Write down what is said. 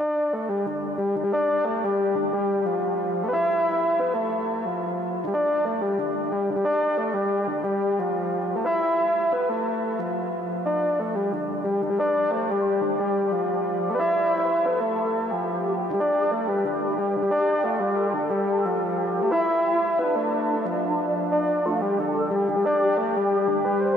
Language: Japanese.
うん。